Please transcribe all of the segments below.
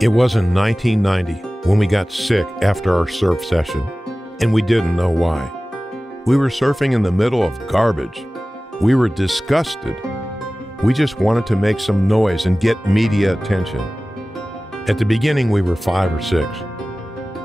It was in 1990 when we got sick after our surf session, and we didn't know why. We were surfing in the middle of garbage. We were disgusted. We just wanted to make some noise and get media attention. At the beginning, we were five or six,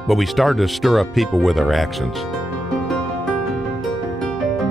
but we started to stir up people with our actions.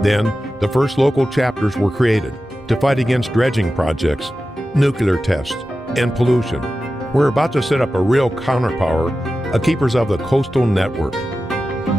Then, the first local chapters were created to fight against dredging projects, nuclear tests, and pollution. We're about to set up a real counterpower, a Keepers of the Coastal Network.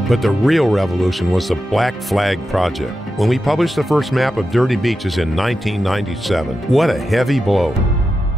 But the real revolution was the Black Flag Project, when we published the first map of dirty beaches in 1997. What a heavy blow.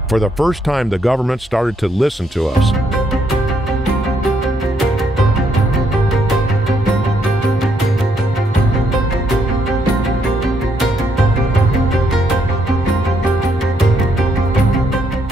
For the first time, the government started to listen to us.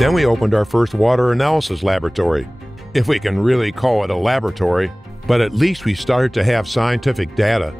Then we opened our first water analysis laboratory, if we can really call it a laboratory, but at least we started to have scientific data.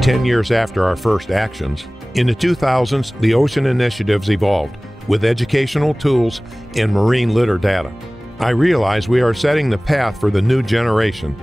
Ten years after our first actions, in the 2000s, the ocean initiatives evolved with educational tools and marine litter data. I realize we are setting the path for the new generation.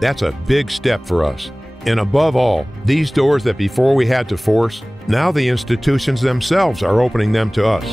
That's a big step for us. And above all, these doors that before we had to force, now the institutions themselves are opening them to us.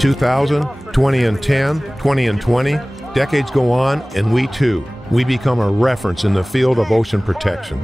2000, 20 and 10, 20 and 20, decades go on, and we too, we become a reference in the field of ocean protection.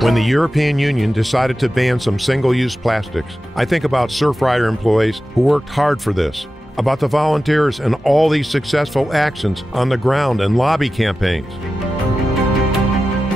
When the European Union decided to ban some single use plastics, I think about Surfrider employees who worked hard for this, about the volunteers and all these successful actions on the ground and lobby campaigns.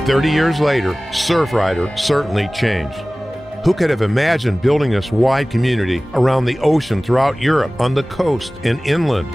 30 years later, Surfrider certainly changed. Who could have imagined building this wide community around the ocean throughout Europe, on the coast, and inland?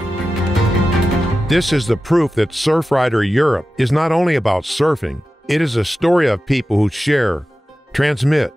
This is the proof that Surfrider Europe is not only about surfing, it is a story of people who share, transmit,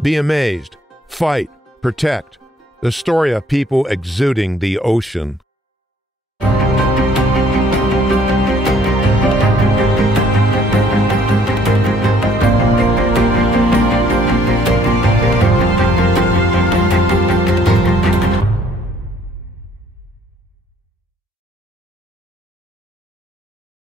be amazed, fight, protect. The story of people exuding the ocean.